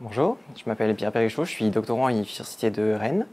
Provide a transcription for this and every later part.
Je m'appelle Pierre Perrichot, je suis doctorant à l'Université de Rennes.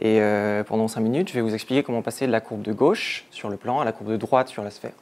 Et euh, pendant 5 minutes, je vais vous expliquer comment passer de la courbe de gauche sur le plan à la courbe de droite sur la sphère.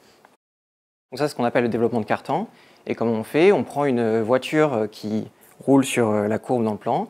Donc ça, c'est ce qu'on appelle le développement de Cartan. Et comment on fait? On prend une voiture qui roule sur euh, la courbe dans le plan.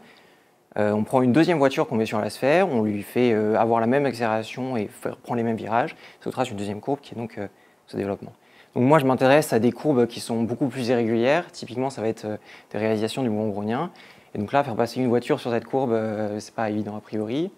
Euh, on prend une deuxième voiture qu'on met sur la sphère, on lui fait avoir la même accélération et prendre les mêmes virages. Ça trace une deuxième courbe qui est donc ce développement. Donc moi, je m'intéresse à des courbes qui sont beaucoup plus irrégulières. Typiquement, ça va être des réalisations du mouvement brownien. Et donc là, faire passer une voiture sur cette courbe, c'est pas évident a priori.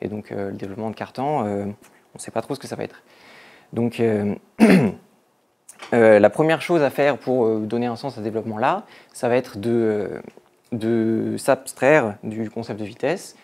Et donc euh, le développement de Cartan, euh, on ne sait pas trop ce que ça va être. Donc euh, la première chose à faire pour donner un sens à ce développement-là, ça va être de, s'abstraire du concept de vitesse.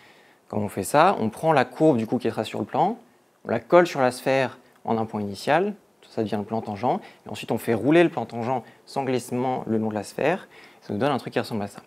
Comment on fait ça On prend la courbe du coup qui est sur le plan, on la colle sur la sphère en un point initial, ça devient le plan tangent, et ensuite on fait rouler le plan tangent sans glissement le long de la sphère, ça nous donne un truc qui ressemble à ça.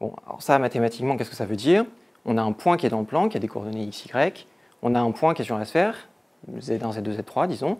Bon, alors ça, mathématiquement, qu'est-ce que ça veut dire? On a un point qui est dans le plan, qui a des coordonnées x, y. On a un point qui est sur la sphère, z1, z2, z3, disons.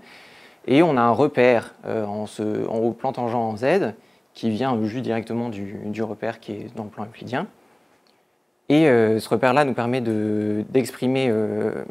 Et on a un repère euh, en, ce, en haut plan tangent en z qui vient juste directement du, repère qui est dans le plan euclidien. Et euh, ce repère-là nous permet d'exprimer euh,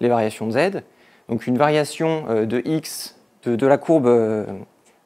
les variations de z. Donc une variation de x de, la courbe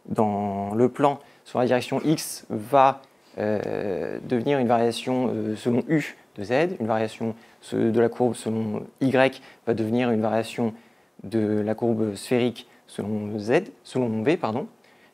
dans le plan sur la direction x va euh, devenir une variation euh, selon U de Z, une variation de la courbe selon Y va devenir une variation de la courbe sphérique selon Z, selon V, pardon.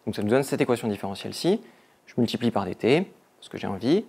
Donc ça nous donne cette équation différentielle-ci. Je multiplie par dt, parce que j'ai envie.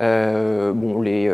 Euh, bon, les,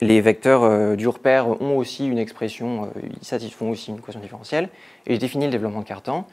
les vecteurs du repère ont aussi une expression, ils satisfont aussi une équation différentielle. Et je définis le développement de Cartan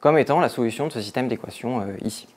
comme étant la solution de ce système d'équations ici.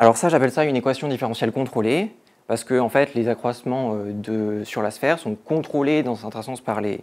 Alors ça, j'appelle ça une équation différentielle contrôlée, parce que en fait, les accroissements euh, sur la sphère sont contrôlés dans un certain sens par les,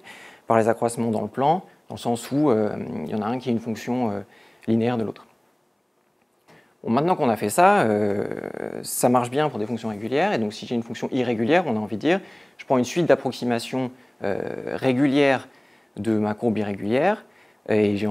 par les accroissements dans le plan, dans le sens où euh, il y en a un qui est une fonction euh, linéaire de l'autre. Maintenant qu'on a fait ça, ça marche bien pour des fonctions régulières, et donc si j'ai une fonction irrégulière, on a envie de dire, je prends une suite d'approximations régulières de ma courbe irrégulière, et je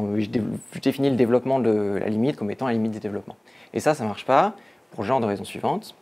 définis le développement de la limite comme étant la limite des développements. Et ça, ça ne marche pas pour le genre de raison suivante.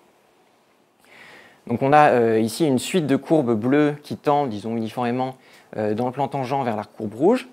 Donc on a euh, ici une suite de courbes bleues qui tendent, disons, uniformément euh, dans le plan tangent vers la courbe rouge.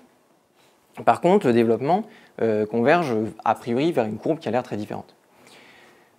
Par contre, le développement euh, converge a priori vers une courbe qui a l'air très différente.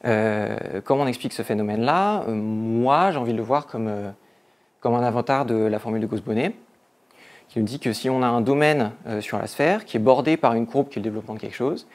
comment on explique ce phénomène-là? Moi, j'ai envie de le voir comme, comme un avatar de la formule de Gauss-Bonnet, qui nous dit que si on a un domaine sur la sphère qui est bordé par une courbe qui est le développement de quelque chose,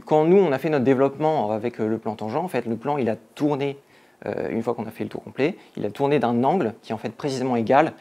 quand nous, on a fait notre développement avec euh, le plan tangent, en fait, le plan, il a tourné, euh, une fois qu'on a fait le tour complet, il a tourné d'un angle qui est en fait précisément égal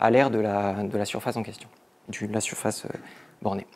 à l'aire de la, surface en question, de la surface euh, bornée.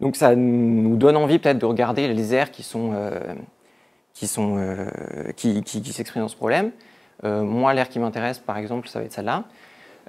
Donc ça nous donne envie peut-être de regarder les aires qui sont qui sont qui, qui, s'expriment dans ce problème. moi, l'aire qui m'intéresse, par exemple, ça va être celle-là.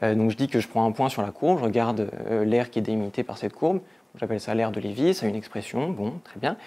donc je dis que je prends un point sur la courbe, je regarde l'aire qui est délimitée par cette courbe. J'appelle ça l'air de Lévy, c'est une expression, bon, très bien.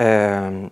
Euh,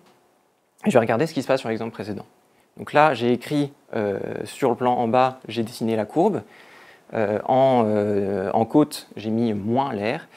je vais regarder ce qui se passe sur l'exemple précédent. Donc là, j'ai écrit euh, sur le plan en bas, j'ai dessiné la courbe. Euh, en, côte, j'ai mis moins l'air.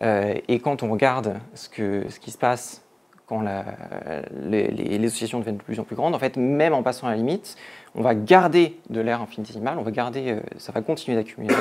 et quand on regarde ce, qui se passe quand les, les, associations deviennent de plus en plus grandes, en fait, même en passant à la limite, on va garder de l'air infinitésimal, on va garder, ça va continuer d'accumuler.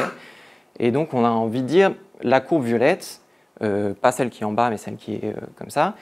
Et donc, on a envie de dire, la courbe violette, euh, pas celle qui est en bas, mais celle qui est euh, comme ça,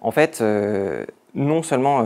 en fait, euh, non seulement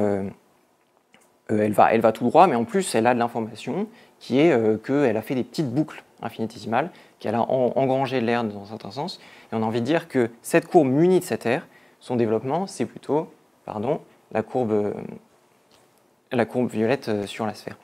elle va tout droit, mais en plus, elle a de l'information qui est qu'elle a fait des petites boucles infinitésimales, qu'elle a engrangé l'air dans un certain sens. Et on a envie de dire que cette courbe munie de cet air, son développement, c'est plutôt pardon, la, courbe, la courbe violette sur la sphère.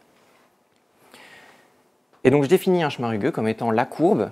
Et donc je définis un chemin rugueux comme étant la courbe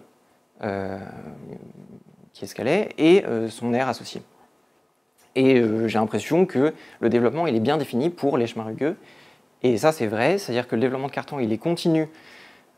qui est ce qu'elle est, et euh, son aire associé. Et euh, j'ai l'impression que le développement il est bien défini pour les chemins rugueux. Et ça, c'est vrai, c'est-à-dire que le développement de carton il est continu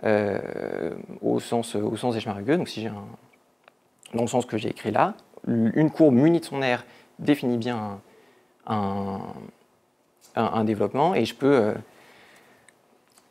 euh, au, sens, au sens des chemins rugueux. Donc, si j'ai un, dans le sens que j'ai écrit là, une courbe munie de son aire définit bien un, développement et je peux,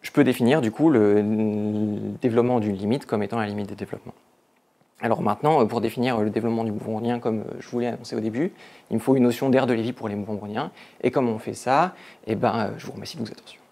je peux définir du coup le développement d'une limite comme étant la limite des développements. Alors maintenant, pour définir le développement du mouvement brownien comme je vous l'ai annoncé au début, il me faut une notion d'aire de Lévy pour les mouvements browniens. Et comment on fait ça eh ben, Je vous remercie de votre attention.